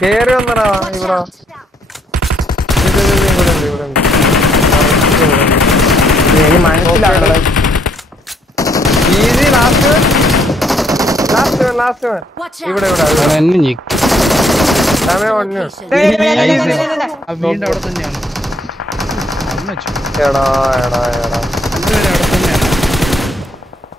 കേറി വന്നടാ ഇവിടെ.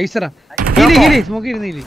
ഐസറാ സ്മോക്ക് ഇരുന്നില്ലേ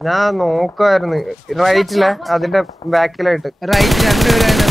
ഞാൻ നോക്കുവായിരുന്നു. റൈറ്റിൽ അതിന്റെ ബാക്കിലായിട്ട്. റൈറ്റ് രണ്ടുപേരും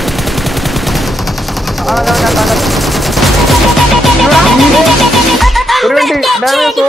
ഒരു വണ്ടി ഡാമേജ്